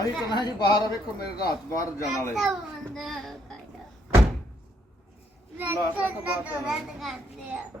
ਅਸੀਂ ਚੱਲਣਾ ਜੀ ਬਾਹਰ ਵੇਖੋ ਮੇਰੇ ਰਾਤ ਬਾਹਰ ਜਾਣ ਵਾਲੇ।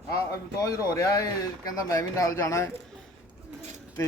ਹਾਂ ਅਬਤੋਜ ਰੋ ਰਿਹਾ ਹੈ ਕਹਿੰਦਾ ਮੈਂ ਵੀ ਨਾਲ ਜਾਣਾ ਹੈ ਤੇ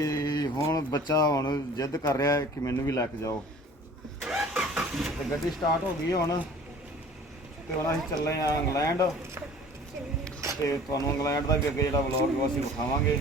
ਹੁਣ ਬੱਚਾ ਹੁਣ ਜਿੱਦ ਕਰ ਰਿਹਾ ਹੈ ਕਿ ਮੈਨੂੰ ਵੀ ਲੈ ਕੇ ਜਾਓ। ਤੇ ਗੱਡੀ ਸਟਾਰਟ ਹੋ ਗਈ ਹੁਣ। ਤੇ ਹੁਣ ਅਸੀਂ ਚੱਲੇ ਆ ਇੰਗਲੈਂਡ। ਤੇ ਤੁਹਾਨੂੰ ਇੰਗਲੈਂਡ ਦਾ ਵੀ ਅੱਗੇ ਜਿਹੜਾ ਵਲੌਗ ਉਹ ਅਸੀਂ ਵਿਖਾਵਾਂਗੇ।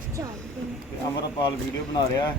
ਤੇ ਅਮਰਪਾਲ ਵੀਡੀਓ ਬਣਾ ਰਿਹਾ ਹੈ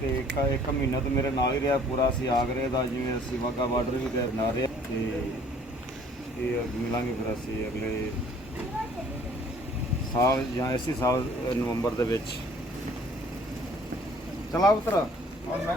ਤੇ ਇੱਕ ਇੱਕ ਮਹੀਨਾ ਤੋਂ ਮੇਰੇ ਨਾਲ ਹੀ ਰਿਹਾ, ਪੂਰਾ ਅਸੀਂ ਆਗਰੇ ਦਾ, ਜਿਵੇਂ ਅਸੀਂ ਵਾਗਾ ਬਾਰਡਰ ਵੀ ਤੇ ਬਣਾ ਰਹੇ, ਤੇ ਇਹ ਮਿਲਾਂਗੇ ਫਿਰ ਅਸੀਂ ਅਗਲੇ ਸਾਲ ਜਾਂ ਇਸੇ ਸਾਲ ਨਵੰਬਰ ਦੇ ਵਿੱਚ। ਚਲਾ ਉਤਰ ਹੁਣ ਮੈਂ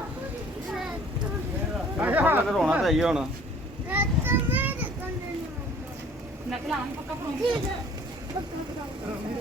ਮੈਂ ਕਿਹਾ ਹੁਣ ਰੋਣਾ ਚਾਹੀਏ ਹੁਣ।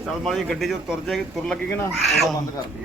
ਚੱਲ ਮਾੜੀ ਗੱਡੀ ਜੋ ਤੁਰ ਜਾਏਗੀ, ਤੁਰ ਲੱਗੇਗੀ ਨਾ, ਉਹ ਬੰਦ ਕਰ ਦੇ।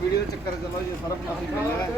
ਵੀਡੀਓ ਚੱਕਰ ਚਲੋ ਜੀ ਸਰਬ ਨਾਲ ਨਿਕਲੇਗਾ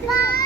Bye.